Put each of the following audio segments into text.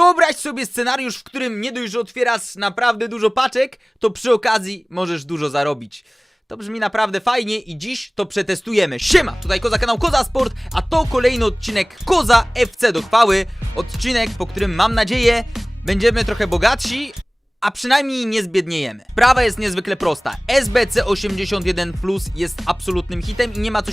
Wyobraź sobie scenariusz, w którym nie dość, że otwierasz naprawdę dużo paczek, to przy okazji możesz dużo zarobić. To brzmi naprawdę fajnie i dziś to przetestujemy. Siema, tutaj Koza kanał Koza Sport, a to kolejny odcinek Koza FC do chwały. Odcinek, po którym mam nadzieję będziemy trochę bogatsi, a przynajmniej nie zbiedniejemy. Sprawa jest niezwykle prosta. SBC 81 Plus jest absolutnym hitem i nie ma co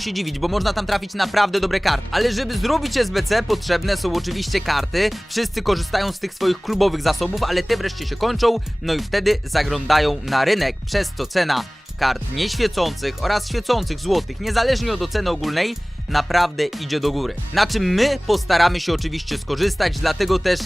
się dziwić, bo można tam trafić naprawdę dobre karty. Ale żeby zrobić SBC potrzebne są oczywiście karty. Wszyscy korzystają z tych swoich klubowych zasobów, ale te wreszcie się kończą, no i wtedy zaglądają na rynek, przez co cena kart nieświecących oraz świecących złotych, niezależnie od oceny ogólnej, naprawdę idzie do góry. Na czym my postaramy się oczywiście skorzystać, dlatego też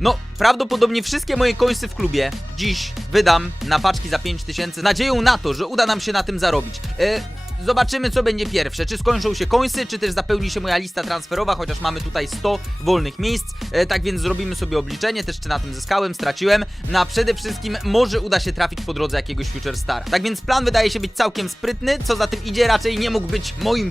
no, prawdopodobnie wszystkie moje końsy w klubie dziś wydam na paczki za 5000 z nadzieją na to, że uda nam się na tym zarobić. E, zobaczymy co będzie pierwsze, czy skończą się końsy, czy też zapełni się moja lista transferowa, chociaż mamy tutaj 100 wolnych miejsc, e, tak więc zrobimy sobie obliczenie, też czy na tym zyskałem, straciłem, no a przede wszystkim może uda się trafić po drodze jakiegoś Future Stara. Tak więc plan wydaje się być całkiem sprytny, co za tym idzie raczej nie mógł być moim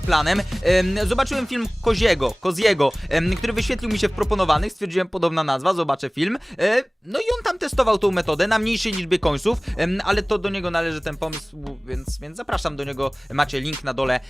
planem. Em, zobaczyłem film Koziego, Koziego, em, który wyświetlił mi się w proponowanych, stwierdziłem podobna nazwa, zobaczę film. E, no i on tam testował tą metodę na mniejszej liczbie końców, em, ale to do niego należy ten pomysł, więc, więc zapraszam do niego, macie link na dole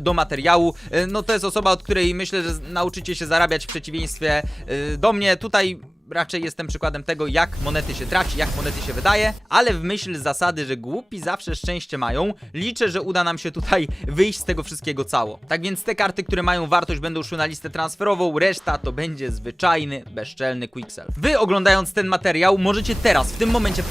do materiału. E, no to jest osoba, od której myślę, że nauczycie się zarabiać w przeciwieństwie e, do mnie. Tutaj raczej jestem przykładem tego, jak monety się traci, jak monety się wydaje, ale w myśl zasady, że głupi zawsze szczęście mają, liczę, że uda nam się tutaj wyjść z tego wszystkiego cało. Tak więc te karty, które mają wartość będą szły na listę transferową, reszta to będzie zwyczajny, bezczelny quicksell. Wy oglądając ten materiał możecie teraz, w tym momencie w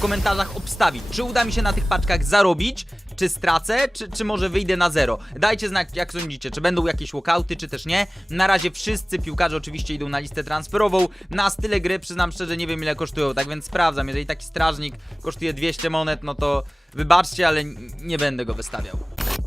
komentarzach obstawić, czy uda mi się na tych paczkach zarobić, czy stracę, czy, czy może wyjdę na zero. Dajcie znać, jak sądzicie, czy będą jakieś walkouty, czy też nie. Na razie wszyscy piłkarze oczywiście idą na listę transferową. Na style gry przyznam szczerze, nie wiem ile kosztują, tak więc sprawdzam. Jeżeli taki strażnik kosztuje 200 monet, no to wybaczcie, ale nie będę go wystawiał.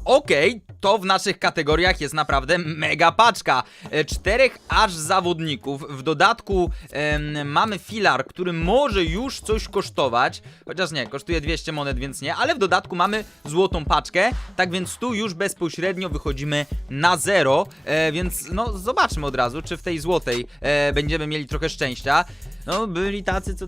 Okej, to w naszych kategoriach jest naprawdę mega paczka. E, Czterech aż zawodników. W dodatku em, mamy filar, który może już coś kosztować. Chociaż nie, kosztuje 200 monet, więc nie. Ale w dodatku mamy złotą paczkę. Tak więc tu już bezpośrednio wychodzimy na zero. E, więc no zobaczmy od razu, czy w tej złotej e, będziemy mieli trochę szczęścia. No, byli tacy, co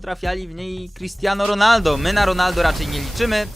trafiali w niej Cristiano Ronaldo. My na Ronaldo raczej nie liczymy.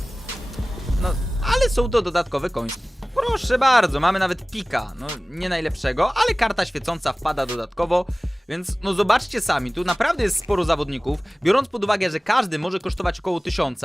Są to dodatkowe koński. Proszę bardzo, mamy nawet pika, no nie najlepszego, ale karta świecąca wpada dodatkowo, więc no zobaczcie sami, tu naprawdę jest sporo zawodników, biorąc pod uwagę, że każdy może kosztować około 1000,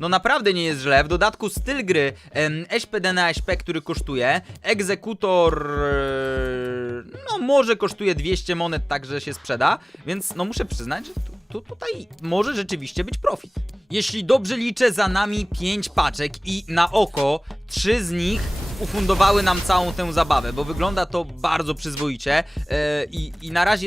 no naprawdę nie jest źle, w dodatku styl gry em, SPD na SP, który kosztuje, egzekutor e, no może kosztuje 200 monet, także się sprzeda, więc no muszę przyznać, że tu, tu tutaj może rzeczywiście być profit. Jeśli dobrze liczę, za nami 5 paczek i na oko 3 z nich ufundowały nam całą tę zabawę, bo wygląda to bardzo przyzwoicie e, i, na razie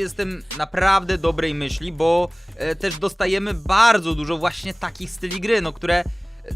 jestem naprawdę dobrej myśli, bo e, też dostajemy bardzo dużo właśnie takich styli gry, no które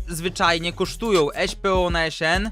zwyczajnie kosztują. SPO na SN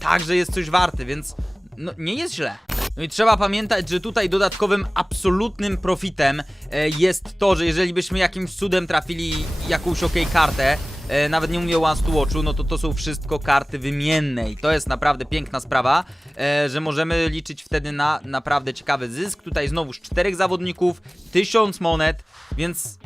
także jest coś warte, więc no, nie jest źle. No i trzeba pamiętać, że tutaj dodatkowym absolutnym profitem e, jest to, że jeżeli byśmy jakimś cudem trafili jakąś ok kartę, e, nawet nie mówię o Once to no to to są wszystko karty wymienne i to jest naprawdę piękna sprawa, e, że możemy liczyć wtedy na naprawdę ciekawy zysk. Tutaj znowuż czterech zawodników, tysiąc monet, więc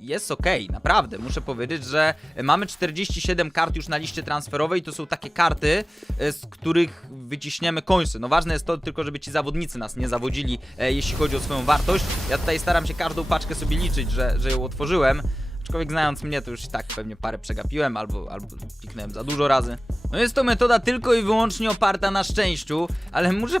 jest okej, naprawdę. Muszę powiedzieć, że mamy 47 kart już na liście transferowej. To są takie karty, e, z których wyciśniemy końce. No ważne jest to tylko, żeby ci zawodnicy nas nie zawodzili, e, jeśli chodzi o swoją wartość. Ja tutaj staram się każdą paczkę sobie liczyć, że, że ją otworzyłem. Aczkolwiek znając mnie, to już i tak pewnie parę przegapiłem albo, albo kliknąłem za dużo razy. No jest to metoda tylko i wyłącznie oparta na szczęściu, ale muszę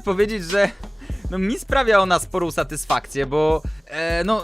powiedzieć, że no mi sprawia ona sporą satysfakcję, bo e, no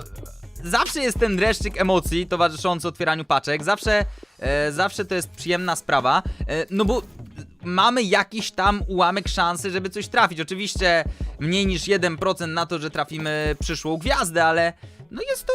zawsze jest ten dreszczyk emocji towarzyszący otwieraniu paczek, zawsze, e, zawsze to jest przyjemna sprawa, e, no bo mamy jakiś tam ułamek szansy, żeby coś trafić. Oczywiście mniej niż 1% na to, że trafimy przyszłą gwiazdę, ale no jest to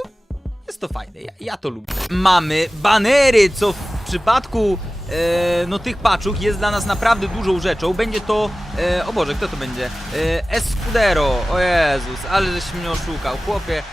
jest to fajne, ja, ja to lubię. Mamy banery, co w przypadku e, no tych paczuk jest dla nas naprawdę dużą rzeczą. Będzie to, e, o Boże, kto to będzie? E, Escudero, o Jezus, ale żeś mnie oszukał, chłopie.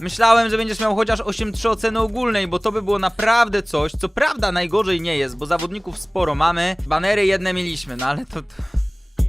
Myślałem, że będziesz miał chociaż 8-3 oceny ogólnej, bo to by było naprawdę coś. Co prawda najgorzej nie jest, bo zawodników sporo mamy. Banery jedne mieliśmy, no ale to.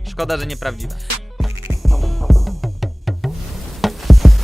Szkoda, że nieprawdziwe.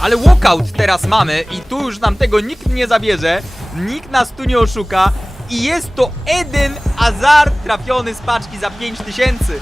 Ale walkout teraz mamy i tu już nam tego nikt nie zabierze, nikt nas tu nie oszuka i jest to Eden Hazard trafiony z paczki za 5000.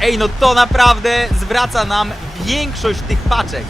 Ej, no to naprawdę zwraca nam większość tych paczek.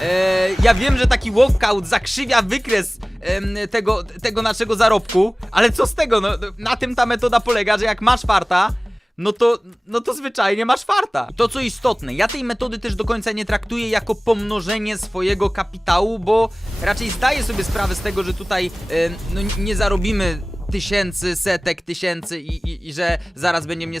Eee, ja wiem, że taki walkout zakrzywia wykres em, tego, tego naszego zarobku, ale co z tego? No, na tym ta metoda polega, że jak masz farta, no to, no to zwyczajnie masz farta. To co istotne, ja tej metody też do końca nie traktuję jako pomnożenie swojego kapitału, bo raczej zdaję sobie sprawę z tego, że tutaj em, no, nie zarobimy tysięcy, setek tysięcy i, i, i że zaraz będzie mnie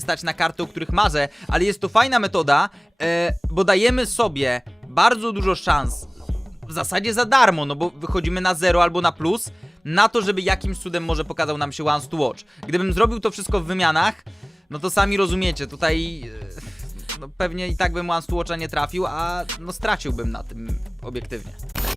stać na karty, o których marzę, ale jest to fajna metoda, e, bo dajemy sobie bardzo dużo szans, w zasadzie za darmo, no bo wychodzimy na zero albo na plus, na to, żeby jakimś cudem może pokazał nam się Once to Watch. Gdybym zrobił to wszystko w wymianach, no to sami rozumiecie, tutaj e, no pewnie i tak bym Once to Watcha nie trafił, a no straciłbym na tym obiektywnie.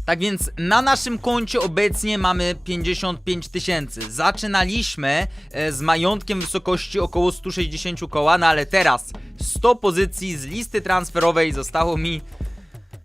Tak więc na naszym koncie obecnie mamy 55 tysięcy. Zaczynaliśmy e, z majątkiem wysokości około 160 koła, no ale teraz 100 pozycji z listy transferowej zostało mi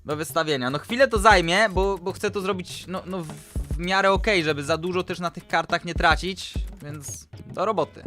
do wystawienia. No chwilę to zajmie, bo, bo chcę to zrobić no, no w, miarę okej, żeby za dużo też na tych kartach nie tracić, więc do roboty.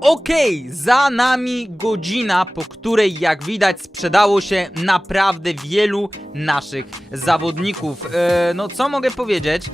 Okej, za nami godzina, po której jak widać sprzedało się naprawdę wielu naszych zawodników. E, no co mogę powiedzieć? E,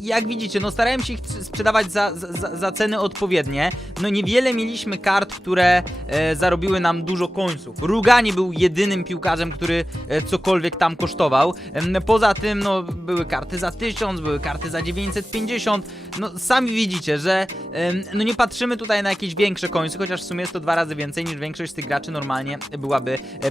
jak widzicie, no starałem się ich sprzedawać za, za, za ceny odpowiednie. No niewiele mieliśmy kart, które e, zarobiły nam dużo końców. Rugani był jedynym piłkarzem, który e, cokolwiek tam kosztował. Em, Poza tym, no były karty za 1000, były karty za 950. No sami widzicie, że em, no nie patrzymy tutaj na jakieś większe końce, chociaż w sumie jest to dwa razy więcej niż większość z tych graczy normalnie byłaby e,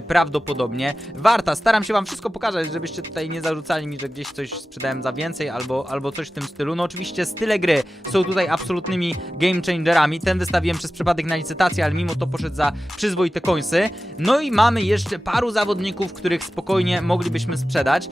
prawdopodobnie warta. Staram się wam wszystko pokazać, żebyście tutaj nie zarzucali mi, że gdzieś coś sprzedałem za więcej albo, albo coś w tym stylu. No oczywiście style gry są tutaj absolutnymi game changerami. Ten wystawiłem przez przypadek na licytację, ale mimo to poszedł za przyzwoite końsy. No i mamy jeszcze paru zawodników, których spokojnie moglibyśmy sprzedać.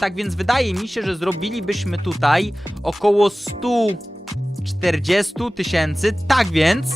Tak więc wydaje mi się, że zrobilibyśmy tutaj około 140 tysięcy. Tak więc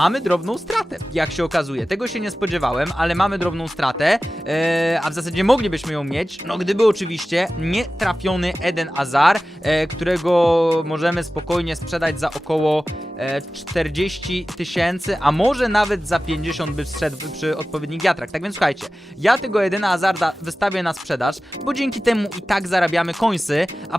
mamy drobną stratę, jak się okazuje. Tego się nie spodziewałem, ale mamy drobną stratę, eee, a w zasadzie moglibyśmy ją mieć, no gdyby oczywiście nie trafiony Eden Azar, e, którego możemy spokojnie sprzedać za około e, 40 tysięcy, a może nawet za 50 by wszedł przy odpowiednich wiatrach. Tak więc słuchajcie, ja tego Edena Azarda wystawię na sprzedaż, bo dzięki temu i tak zarabiamy końsy, a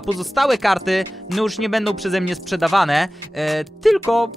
pozostałe karty no już nie będą przeze mnie sprzedawane, e, tylko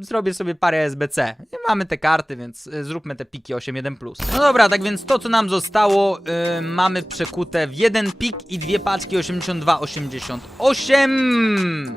zrobię sobie parę SBC. Mamy te karty, więc y, zróbmy te piki 8.1+. No dobra, tak więc to co nam zostało, y, mamy przekute w jeden pik i dwie paczki 82,88.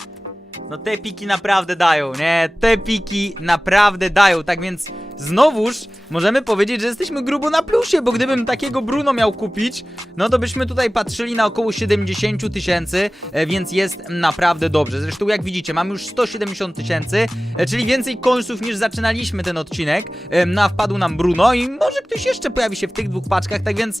No te piki naprawdę dają, nie? Te piki naprawdę dają, tak więc znowuż możemy powiedzieć, że jesteśmy grubo na plusie, bo gdybym takiego Bruno miał kupić, no to byśmy tutaj patrzyli na około 70 tysięcy, e, więc jest naprawdę dobrze. Zresztą jak widzicie, mamy już 170 tysięcy, e, czyli więcej końców niż zaczynaliśmy ten odcinek. E, No a wpadł nam Bruno i może ktoś jeszcze pojawi się w tych dwóch paczkach, tak więc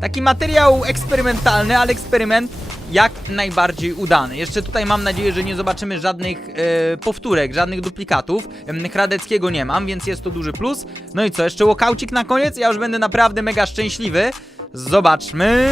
taki materiał eksperymentalny, ale eksperyment jak najbardziej udany. Jeszcze tutaj mam nadzieję, że nie zobaczymy żadnych e, powtórek, żadnych duplikatów. Hradeckiego nie mam, więc jest to duży plus. No i co, jeszcze łokaucik na koniec? Ja już będę naprawdę mega szczęśliwy. Zobaczmy.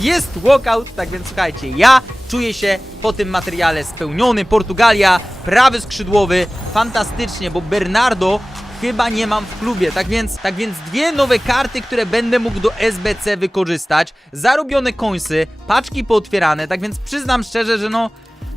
Jest walkout, tak więc słuchajcie, ja czuję się po tym materiale spełniony. Portugalia, prawy skrzydłowy, fantastycznie, bo Bernardo chyba nie mam w klubie. Tak więc, tak więc dwie nowe karty, które będę mógł do SBC wykorzystać. Zarobione końsy, paczki pootwierane. Tak więc przyznam szczerze, że no.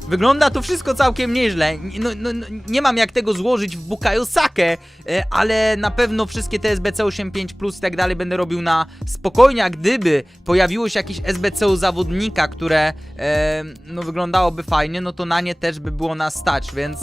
Wygląda to wszystko całkiem nieźle. No, no, no, nie mam jak tego złożyć w Bukayo Sake, e, ale na pewno wszystkie te SBC 85 plus i tak dalej będę robił na spokojnie, a gdyby pojawiło się jakieś SBC u zawodnika, które e, no wyglądałoby fajnie, no to na nie też by było nas stać, więc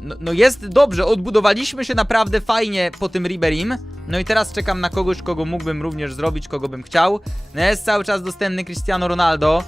no, no jest dobrze, odbudowaliśmy się naprawdę fajnie po tym Riberim. No i teraz czekam na kogoś, kogo mógłbym również zrobić, kogo bym chciał. No jest cały czas dostępny Cristiano Ronaldo.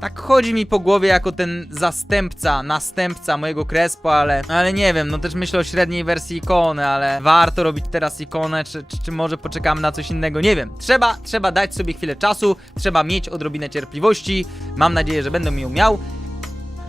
Tak chodzi mi po głowie jako ten zastępca, następca mojego Crespo, ale, ale nie wiem, no też myślę o średniej wersji ikony, ale warto robić teraz ikonę, czy, czy, czy może poczekamy na coś innego, nie wiem. Trzeba, trzeba dać sobie chwilę czasu, trzeba mieć odrobinę cierpliwości, mam nadzieję, że będę ją miał.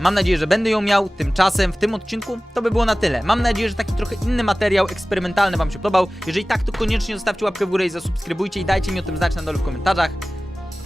Mam nadzieję, że będę ją miał. Tymczasem w tym odcinku to by było na tyle. Mam nadzieję, że taki trochę inny materiał eksperymentalny Wam się podobał. Jeżeli tak, to koniecznie zostawcie łapkę w górę i zasubskrybujcie i dajcie mi o tym znać na dole w komentarzach.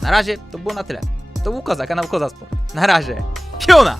Na razie to było na tyle. To był Koza, kanał Koza Sport. Na razie. Piona!